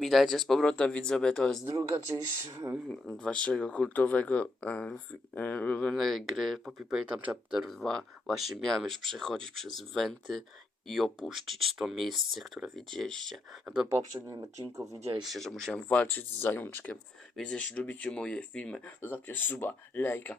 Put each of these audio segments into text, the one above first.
Witajcie z powrotem widzowie, to jest druga część waszego kultowego e, e, ulubionej gry Poppy Playtime Chapter 2. Właśnie miałem już przechodzić przez wenty i opuścić to miejsce, które widzieliście. Na tym poprzednim odcinku widzieliście, że musiałem walczyć z zajączkiem. Więc jeśli lubicie moje filmy, to zostawcie suba, lajka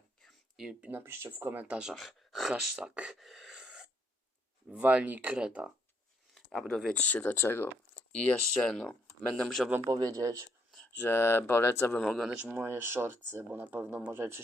i napiszcie w komentarzach hashtag walnij kreta. A dowiecie się dlaczego. I jeszcze no, będę musiał wam powiedzieć, że polecam wam oglądać moje shortsy, bo na pewno możecie,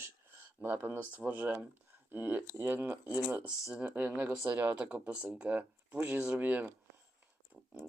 bo na pewno stworzyłem jedno, jedno, z jednego serialu taką piosenkę. Później zrobiłem,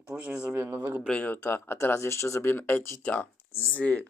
później zrobiłem nowego Brainota, a teraz jeszcze zrobiłem edita z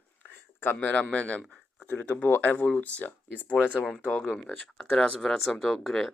kameramenem, który to było ewolucja, więc polecam wam to oglądać. A teraz wracam do gry,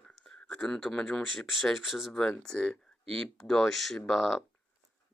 którym to będziemy musieli przejść przez wenty i dojść chyba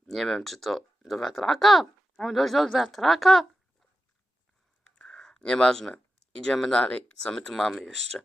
nie wiem, czy to do wiatraka? Mam dojść do wiatraka? Nieważne. Idziemy dalej. Co my tu mamy jeszcze?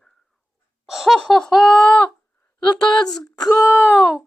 Ho, ho, ho! No to let's go!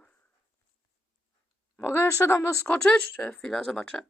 Mogę jeszcze tam doskoczyć? Czy chwilę, zobaczę.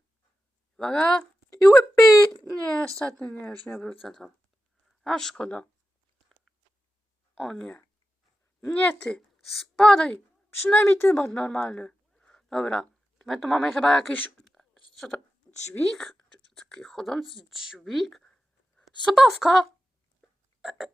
Uwaga. I whippy! Niestety nie, już nie wrócę tam. A szkoda. O nie. Nie ty. Spadaj. Przynajmniej ty bądź normalny. Dobra. My tu mamy chyba jakiś. Co to? Dźwig? Taki chodzący dźwig? Zabawka! E, e,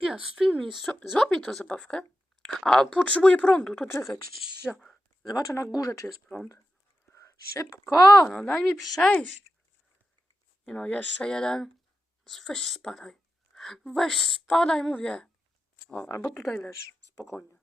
Ja, stój mi, sto- złapij tą zabawkę. A, potrzebuję prądu, to czekaj. Zobaczę na górze, czy jest prąd. Szybko, no daj mi przejść. Nie no, jeszcze jeden. Weź spadaj. Weź spadaj, mówię. O, albo tutaj leż, spokojnie.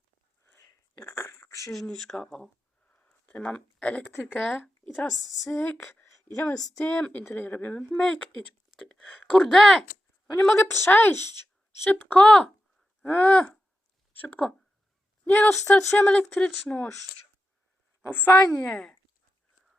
Jak księżniczka, o. Tutaj mam elektrykę i teraz cyk. Idziemy z tym i tutaj robimy myk. I... Kurde! No nie mogę przejść! Szybko! Szybko. Nie no, straciłem elektryczność. No fajnie.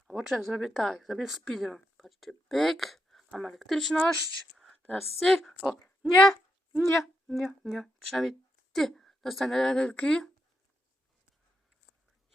Albo czekaj, zrobię tak, zrobię speedrun. Patrzcie, pyk. Mam elektryczność. Teraz cyk. O, nie, nie, nie, nie. Przynajmniej ty dostanę energii.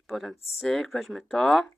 Potem cyk, weźmy to.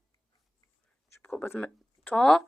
Szybko wezmę to.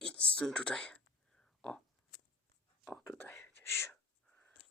I z tym tutaj. O. O, tutaj gdzieś.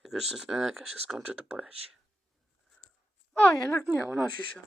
Jak już energia się skończy, to poleci. O, jednak nie, unosi się.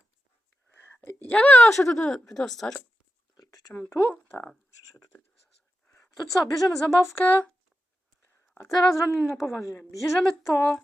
Jak miała się tutaj wydostać? Czy mam tu? Tak, muszę się tutaj. To co, bierzemy zabawkę. A teraz robimy na poważnie. Bierzemy to.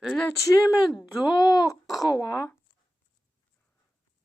Lecimy dookoła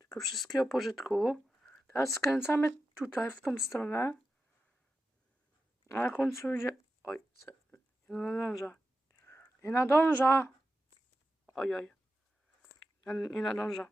tego wszystkiego pożytku. Teraz skręcamy tutaj, w tą stronę. A na końcu idzie... Oj, nie nadąża. Nie nadąża. Oj, oj. Nie, nadąża.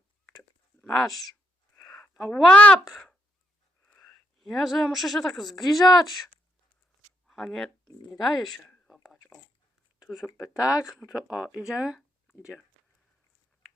Masz. No łap! Jezu, ja muszę się tak zbliżać. A nie, nie daje się. O. Tu zróbmy tak. No to o, idzie? Idzie.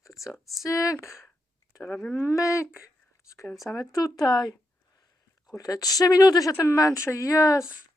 To co? Cyk. To robimy myk. Skręcamy tutaj. Kurde, trzy minuty się tym męczę. Jest.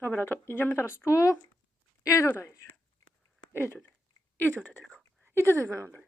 Dobra, to idziemy teraz tu. I tutaj. I tutaj. I tutaj tylko. I tutaj wyląduj.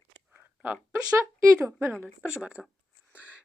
O, proszę. I tu wyląduj. Proszę bardzo.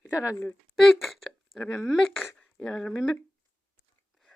I teraz robimy pyk. Robimy myk. I teraz robimy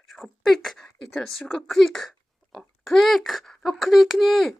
szybko pyk. I teraz szybko klik. O, klik. No kliknij.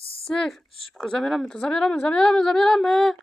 Syk. Szybko zabieramy to. Zabieramy, zabieramy, zabieramy.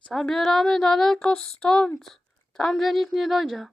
Zabieramy daleko stąd. Tam, gdzie nikt nie dojdzie.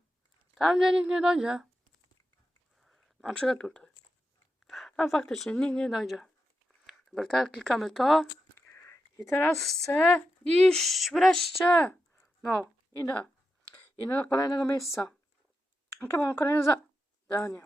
Tam, gdzie nikt nie dojdzie. Na przykład tutaj. Tam faktycznie nikt nie dojdzie. Dobra, teraz klikamy to. I teraz chcę iść wreszcie. No, idę. Idę do kolejnego miejsca. Jakie mam kolejne zadanie?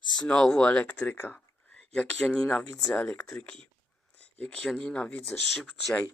Znowu elektryka. Jak ja nienawidzę elektryki. Jak ja nienawidzę. Szybciej.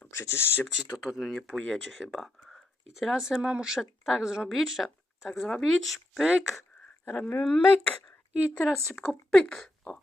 No przecież szybciej to to nie pojedzie chyba. I teraz ja muszę tak zrobić, że tak zrobić, pyk, robimy myk i teraz szybko pyk. O,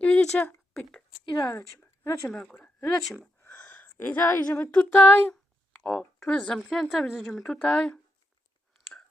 i widzicie? Pyk. I teraz lecimy. Lecimy na górę. Lecimy. I teraz idziemy tutaj. O, tu jest zamknięte, więc idziemy tutaj.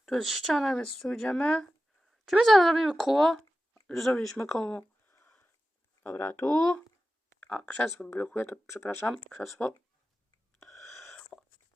Tu jest ściana, więc tu idziemy. Czy my zaraz zrobimy koło? Zrobiliśmy koło. Dobra, tu. A, krzesło blokuje, to przepraszam. Krzesło.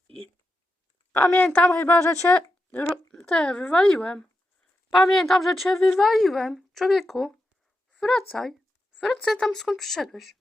I Pamiętam chyba, że cię... Te, wywaliłem. Pamiętam, że cię wywaliłem. Człowieku, wracaj. Wracaj tam, skąd przyszedłeś.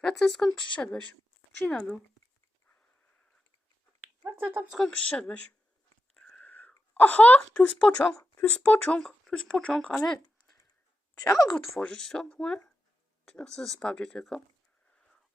Wracaj, skąd przyszedłeś. Ci na dół. Wracaj tam, skąd przyszedłeś. Aha, tu jest pociąg. Tu jest pociąg. Tu jest pociąg, ale... Czy ja mogę otworzyć to w ogóle? Ja chcę sprawdzić tylko?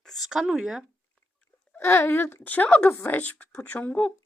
Skanuję. Ej, ja- czy ja mogę wejść w pociągu?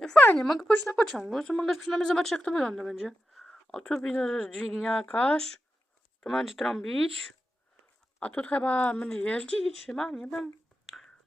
Nie, Fajnie, mogę pójść na pociągu, to mogę przynajmniej zobaczyć jak to wygląda będzie. O, tu widzę, że jest dźwignia jakaś. Tu będzie trąbić. A tu chyba będzie jeździć, chyba, nie wiem.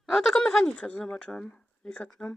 No, taką mechanikę zobaczyłem. Delikatną.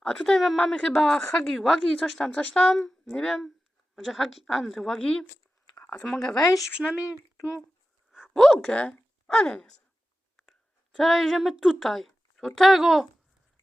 A tutaj ma- mamy chyba hagi wagi, coś tam, coś tam. Nie wiem. Może hagi antywagi. A tu mogę wejść przynajmniej tu. Mogę, ale nie chcę. Teraz idziemy tutaj. Do tego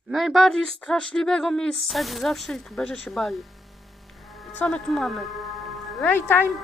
najbardziej straszliwego miejsca, gdzie zawsze youtuberzy się bali. I co my tu mamy? Playtime?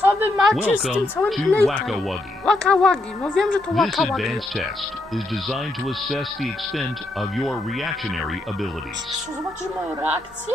Co wy macie z tym całym playtime? Waka Wagi. No wiem, że to This Waka Wagi. advanced test is designed to assess the extent of your reactionary abilities. Czy zobaczysz moją reakcję?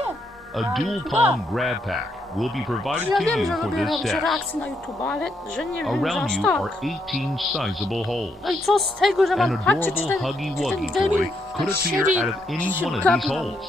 A dual palm grab pack will be provided Ja to wiem, you że for lubię this robić reakcje na YouTube, ale że nie wiem, że Around aż you are tak. 18 sizable No i holes. co z tego, że An mam patrzeć, czy adorable ten, Huggy czy ten Wuggy debil toy could siedzi appear out of i any się one of gapi these na mnie. holes.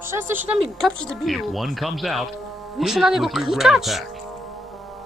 Przestań się na mnie gapić, If debilu. one comes out, Muszę hit na it niego with your grab klikać. pack.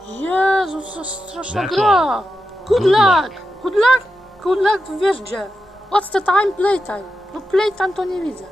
Jezu, co straszna That's gra. all. Good Good luck. Good luck? Good luck, wiesz gdzie. What's the time? Playtime. No playtime to nie widzę.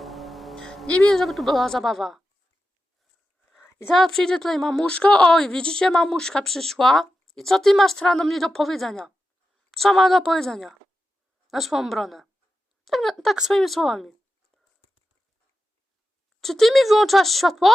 Nie widzę, żeby tu była zabawa. I zaraz przyjdzie tutaj mamuszka. Oj, widzicie, mamuszka przyszła. I co ty masz teraz mnie do powiedzenia? Co ma do powiedzenia? Na swoją obronę. Tak, tak swoimi słowami. Czy ty mi wyłączasz światło?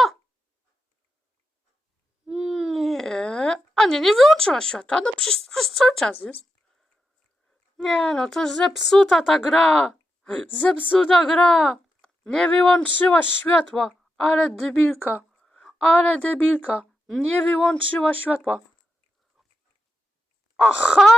Nie. A nie, nie wyłączyła światła. No przez, przez cały czas jest. Nie no, to zepsuta ta gra. Zepsuta gra. Nie wyłączyła światła. Ale debilka. Ale debilka. Nie wyłączyła światła. Aha!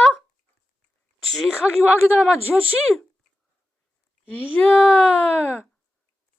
Czyli Hagiwagi teraz ma dzieci? Jeee!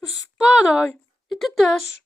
Spadaj! I ty też.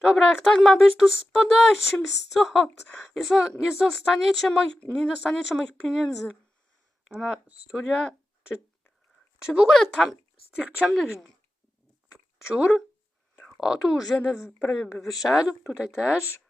Dobra, jak tak ma być, to spadajcie mi stąd. Nie, zo- nie dostaniecie moich, nie dostaniecie moich pieniędzy. Na studia, czy, czy w ogóle tam z tych ciemnych dziur? O, tu już jeden prawie by wyszedł, tutaj też.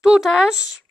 Tu też.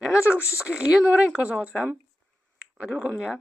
Wiem dlaczego wszystkich jedną ręką załatwiam, a drugą nie.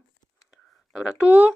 Dobra, tu.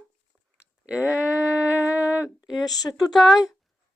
Eee, jeszcze tutaj.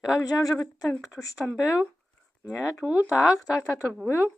Ja widziałem, żeby ten ktoś tam był. Nie, tu, tak, tak, tak, to był.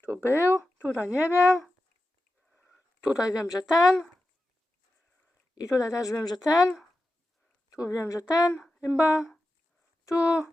Tu był, tutaj nie wiem. Tutaj wiem, że ten. I tutaj też wiem, że ten. Tu wiem, że ten chyba. Tu.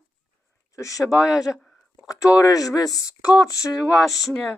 Już się boję, że któryś by skoczy właśnie.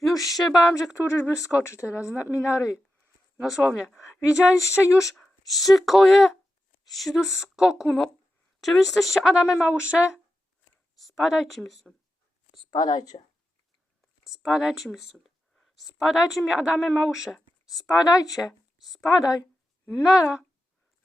Już się bałem, że któryś by skoczy teraz na, mi na ryj. Dosłownie. Widzieliście już? Szykuję się do skoku, no. Czy wy jesteście Adamy Małusze? Spadajcie mi stąd. Spadajcie. Spadajcie mi stąd. Spadajcie mi Adamy Małusze. Spadajcie. Spadaj. Nara.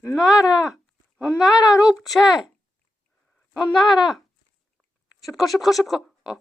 Nara. No nara róbcie. No nara. Szybko, szybko, szybko. O.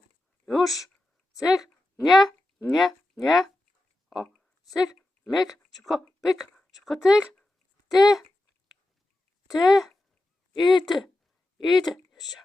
Już. Cyk. Nie. Nie. Nie. O. Cyk. Myk. Szybko. Pyk. Szybko. Tyk. Ty. Ty. I ty. I ty. Jeszcze.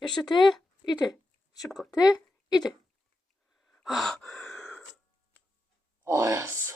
Jeszcze ty i ty. Szybko, ty i ty. Ah. O Jezu.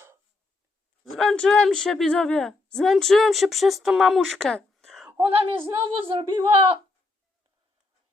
Zmęczyłem się, widzowie. Zmęczyłem się przez tą mamuśkę. Ona mnie znowu zrobiła,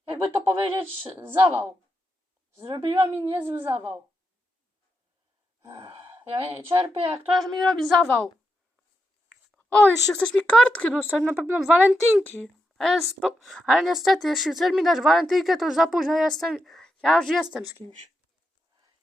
jakby to powiedzieć, zawał. Zrobiła mi niezły zawał. Ja nie cierpię, jak ktoś mi robi zawał. O, jeszcze chcesz mi kartkę dostać, na pewno walentynki. Ale. Ale niestety, jeśli chcesz mi dać walentynkę, to już za późno jestem. Ja już jestem z kimś.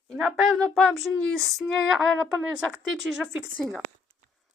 I na pewno powiem, że nie istnieje, ale na pewno jest aktywna, że fikcyjna.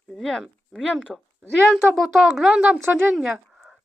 Wiem, wiem to. Wiem to, bo to oglądam codziennie.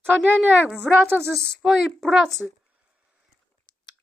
Codziennie jak wracam ze swojej pracy.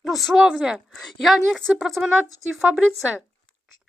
Dosłownie. Ja nie chcę pracować w tej fabryce.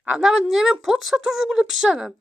A nawet nie wiem po co tu w ogóle przyszedłem.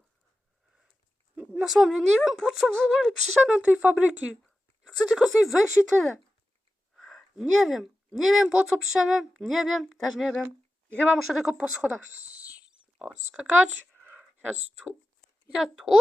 Dosłownie, nie wiem po co w ogóle przyszedłem do tej fabryki. Chcę tylko z niej wejść i tyle. Nie wiem. Nie wiem po co przyszedłem. Nie wiem. Też nie wiem. I chyba muszę tylko po schodach skakać. Jest tu. Ja tu?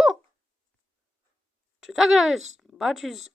Czy ta gra jest bardziej z...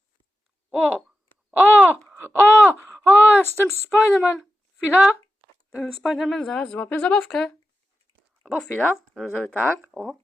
O! O! O! O! Jestem Spiderman! Chwila! Ten Spiderman zaraz złapie zabawkę. Albo chwila. Zrobię tak. O.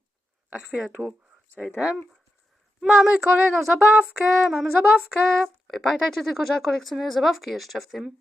Na chwilę tu zejdę. Mamy kolejną zabawkę! Mamy zabawkę! Pamiętajcie tylko, że ja kolekcjonuję zabawki jeszcze w tym.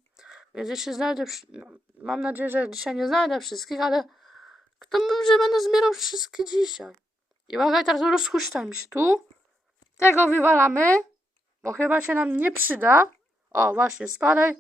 Więc jeśli znajdę... No, mam nadzieję, że dzisiaj nie znajdę wszystkich, ale... Kto mówi, że będę zbierał wszystkie dzisiaj? I uwaga, teraz rozhuśtam się tu. Tego wywalamy, bo chyba się nam nie przyda. O, właśnie, spadaj.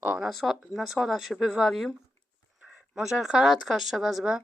O, na, scho- na schodach się wywalił. Może karetka jeszcze wezmę.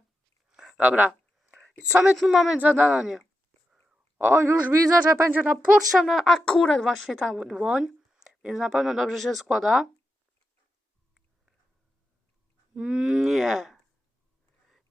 Dobra. I co my tu mamy za zadanie? O, już widzę, że będzie nam potrzebna akurat właśnie ta dłoń. Więc na pewno dobrze się składa. Nie.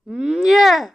Nie.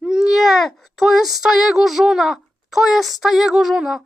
Nie. To jest ta jego żona. To jest ta jego żona.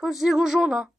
To jest jego żona.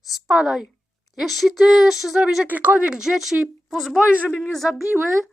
Spadaj. Jeśli ty jeszcze zrobisz jakiekolwiek dzieci i pozwolisz, żeby mnie zabiły,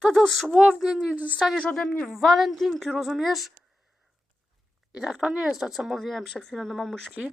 to dosłownie nie dostaniesz ode mnie walentynki, rozumiesz? I tak to nie jest to, co mówiłem przed chwilą do mamuśki.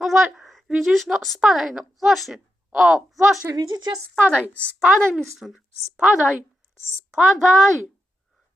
No właśnie, widzisz, no spadaj, no właśnie. O, właśnie, widzicie? Spadaj, spadaj mi stąd. Spadaj, spadaj.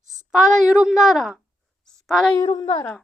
Spadaj rumnara. Spadaj rumnara.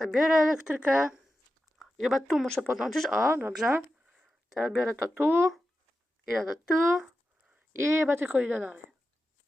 No. Biorę elektrykę. Chyba tu muszę podłączyć. O, dobrze. Teraz biorę to tu. Idę to tu. I chyba tylko idę dalej.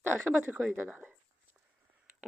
Tak, chyba tylko idę dalej.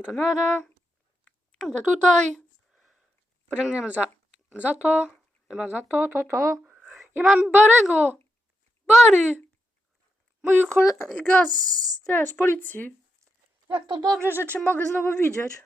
To nara. Idę tutaj. Pociągniemy za, za to. Chyba za to, to, to. I mam Barego. Bary. Mój kolega z, z policji. Jak to dobrze, że cię mogę znowu widzieć.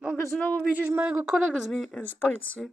Mogę znowu widzieć mojego kolegę z, z policji.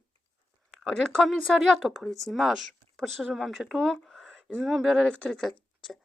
Chodzi o komisariatu policji. Masz. Potrzebowałam cię tu. I znowu biorę elektrykę. Cie-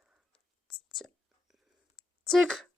cie- Cyk.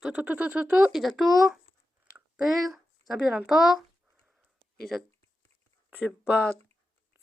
Tu, tu, tu, tu, tu, tu. Idę tu. Pyk. Zabieram to. Idę chyba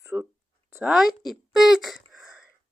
tutaj. I pyk.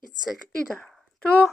I cyk. Idę tu.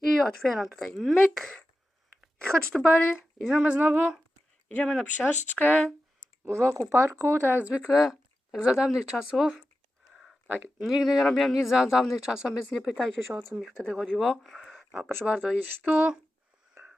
I otwieram tutaj myk. Chodź tu Bary. Idziemy znowu. Idziemy na przejażdżkę wokół parku, tak jak zwykle, jak za dawnych czasów. Tak, nigdy nie robiłem nic za dawnych czasów, więc nie pytajcie się o co mi wtedy chodziło. No, proszę bardzo, idziesz tu.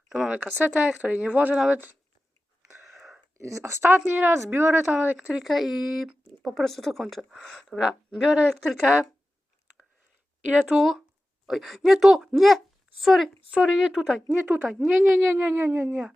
Tu mamy kasetę, której nie włożę nawet. Ostatni raz biorę tą elektrykę i po prostu to kończę. Dobra, biorę elektrykę. Idę tu. Oj, nie tu, nie! Sorry, sorry, nie tutaj, nie tutaj. Nie, nie, nie, nie, nie, nie, nie.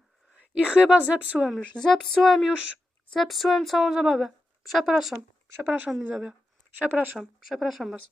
I chyba zepsułem już. Zepsułem już. Zepsułem całą zabawę. Przepraszam. Przepraszam, widzowie. Przepraszam. Przepraszam was.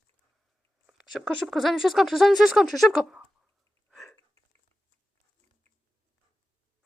Szybko, szybko, zanim się skończy, zanim się skończy, szybko.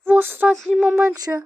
W ostatnim momencie.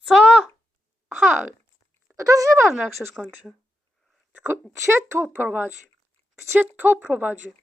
Co? Aha. To już nieważne, jak się skończy. Tylko gdzie to prowadzi? Gdzie to prowadzi?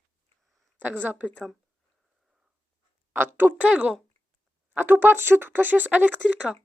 Tak zapytam. A tu tego. A tu patrzcie, tu też jest elektryka.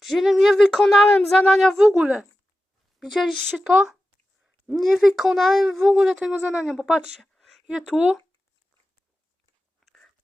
Czyli nie wykonałem zadania w ogóle. Widzieliście to? Nie wykonałem w ogóle tego zadania, bo patrzcie. Idę tu.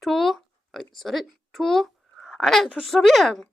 Tu. Oj, sorry. Tu. A nie, to już zrobiłem.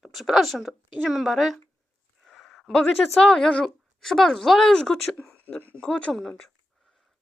To przepraszam, to idziemy bary. Bo wiecie co? Ja już chyba wolę już go, ci- go ciągnąć.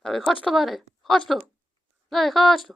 Dawaj, chodź tu bary. Chodź tu. Dawaj, chodź tu.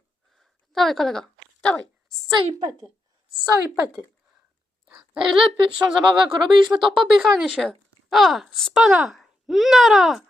Dawaj kolega. Dawaj. Z całej pety. Z całej pety. Najlepszą zabawę, jaką robiliśmy, to popychanie się. A, spada. Nara.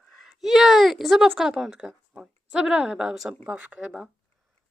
Jej. Zabawka na pamiątkę. Oj, zabrałem chyba zabawkę chyba.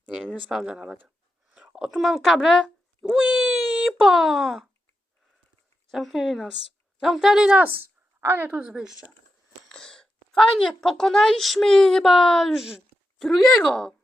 Nie, nie sprawdzę nawet. O, tu mam kable. Wipa. Zamknęli nas. Zamknęli nas. A nie, tu jest wyjście. Fajnie, pokonaliśmy chyba już drugiego.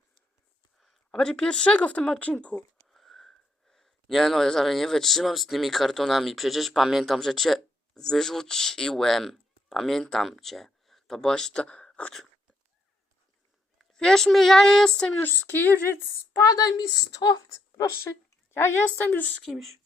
A będzie pierwszego w tym odcinku. Nie no, ja zaraz nie wytrzymam z tymi kartonami. Przecież pamiętam, że cię wyrzuciłem. Pamiętam cię. To byłaś ta... Wiesz mnie, ja jestem już z kimś, więc spadaj mi stąd. Proszę, ja jestem już z kimś.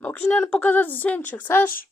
Mogę pokazać zdjęcie, chcesz?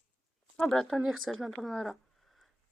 Dobra, to nie chcesz, no to nara.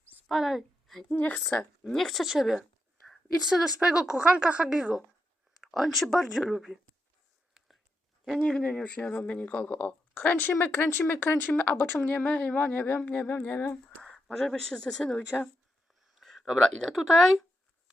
Spadaj. Nie chcę. Nie chcę ciebie. Idź do swojego kochanka Hagiego. On cię bardziej lubi. Ja nigdy już nie lubię nikogo. O, kręcimy, kręcimy, kręcimy, albo ciągniemy, chyba, nie wiem, nie wiem, nie wiem. Może wy się zdecydujcie. Dobra, idę tutaj.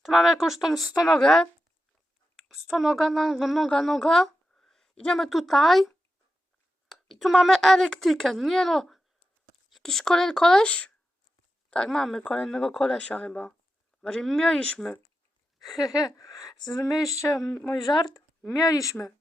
Tu mamy jakąś tą stonogę. Stonoga, no, noga, noga. Idziemy tutaj. I tu mamy elektrykę. Nie no. Jakiś kolejny koleś? Tak, mamy kolejnego kolesia chyba. Bardziej mieliśmy. Hehe. Zrozumieliście mój żart? Mieliśmy.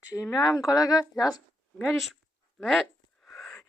Czyli miałem kolegę, teraz mieliśmy.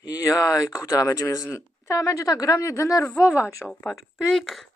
Jajku, teraz będzie mnie z... Teraz będzie ta gra mnie denerwować. O, patrz, pyk.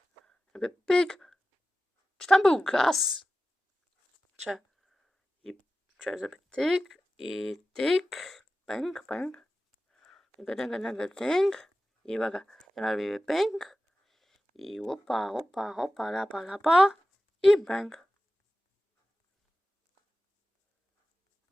Jakby pyk. Czy tam był gaz? Czy... I... Czy zrobię tyk i tyk. Pęk, pęk. Tyk, tyk, tyk, tyk. I uwaga, teraz robimy pęk. I łopa, łopa, hopa, lapa, lapa. I pęk.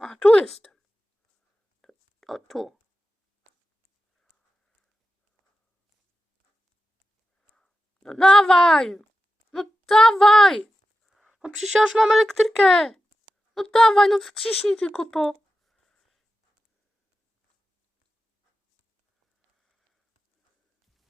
A, tu jest. O, tu. No dawaj! No dawaj! No przecież ja już mam elektrykę! No dawaj, no wciśnij tylko to.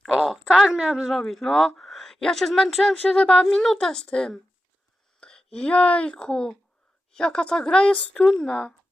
O, tak miałem zrobić, no. Ja się zmęczyłem się chyba minutę z tym. Jejku, jaka ta gra jest trudna.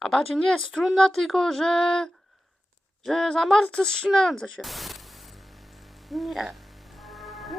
A bardziej nie jest trudna, tylko że... że za bardzo ścinające się. Nie.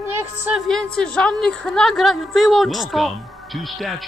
Nie chcę więcej żadnych nagrań. Wyłącz to.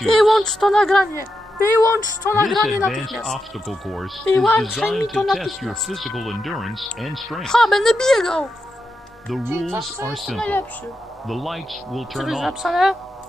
Wyłącz to nagranie. Wyłącz to nagranie natychmiast. Wyłączaj mi to natychmiast. Ha, będę biegał. The rules are jest simple. The lights will turn off.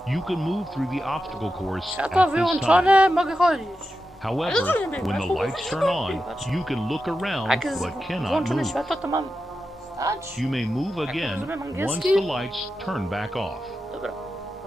You can move through the obstacle course wyłączone, mogę chodzić. However, Ale to nie wiem, when the lights turn on, you can look around but cannot move. światło, to mam stać? You may move again once the lights turn back off.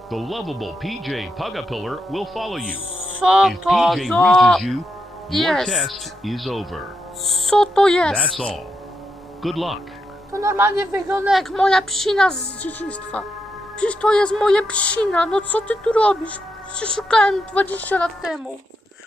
The lovable PJ Pugapillar will follow you. If PJ reaches you, your test is over. That's all. Good luck. To normalnie wygląda jak moja psina z dzieciństwa. Przecież to jest moja psina, no co ty tu robisz? Przecież szukałem 20 lat temu.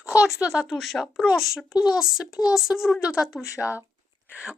Chodź do tatusia, proszę, proszę, proszę, wróć do tatusia.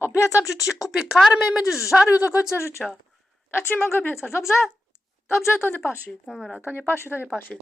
Obiecam, że ci kupię karmę i będziesz żarł do końca życia. Ja ci mogę obiecać, dobrze? Dobrze, to nie pasi. Dobra, to nie pasi, to nie pasi.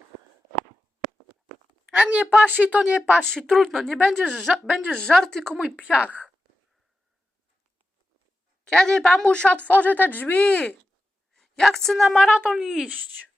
Jak nie pasi, to nie pasi. Trudno, nie będziesz, ża- będziesz żar, tylko mój piach. Kiedy mamusia otworzy te drzwi? Ja chcę na maraton iść.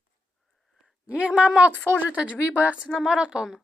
Niech mama otworzy te drzwi, bo ja chcę na maraton.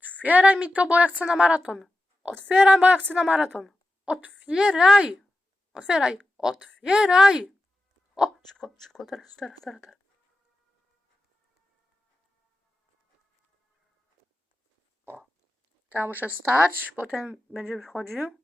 Otwieraj mi to, bo ja chcę na maraton. Otwieraj, bo ja chcę na maraton. Otwieraj. Otwieraj. Otwieraj. O, szybko, szybko, teraz, teraz, teraz, teraz. O. Teraz muszę stać, potem będzie wchodził.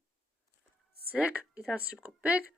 Cyk. I teraz szybko pyk.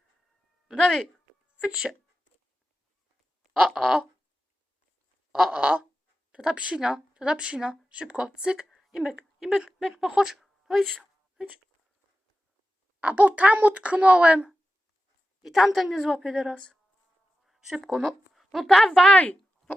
No dalej. Wyjdź się. O, o. O, o. To ta psina. To ta psina. Szybko. Cyk. I myk. I myk. Myk. No chodź. No idź. No idź. A bo tam utknąłem. I tamten mnie złapie teraz. Szybko. No. No dawaj. No.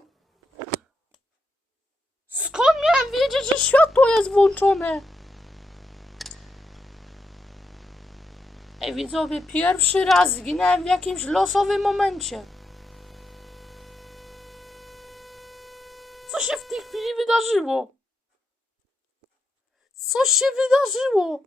Skąd miałem wiedzieć, że światło jest włączone? Ej widzowie, pierwszy raz zginąłem w jakimś losowym momencie. Co się w tej chwili wydarzyło? Co się wydarzyło?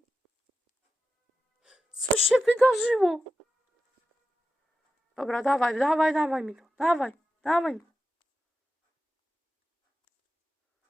Co się wydarzyło? Dobra, dawaj, dawaj, dawaj mi to. Dawaj, dawaj.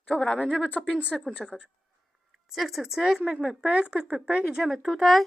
Dobra, będziemy co 5 sekund czekać. Cyk, cyk, cyk, myk, myk, pyk, pyk, pyk, pyk. Idziemy tutaj.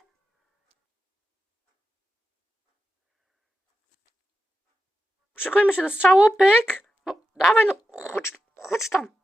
Szykujmy się do strzału, pyk. No, dawaj, no, chodź, chodź tam.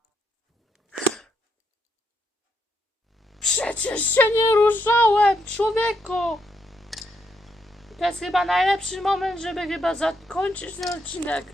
Przecież się nie ruszałem, człowieku. To jest chyba najlepszy moment, żeby chyba zakończyć ten odcinek.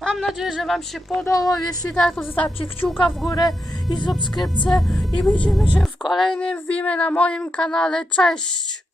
Mam nadzieję, że Wam się podobało. Jeśli tak, to zostawcie kciuka w górę i subskrypcję. I widzimy się w kolejnym filmie na moim kanale. Cześć!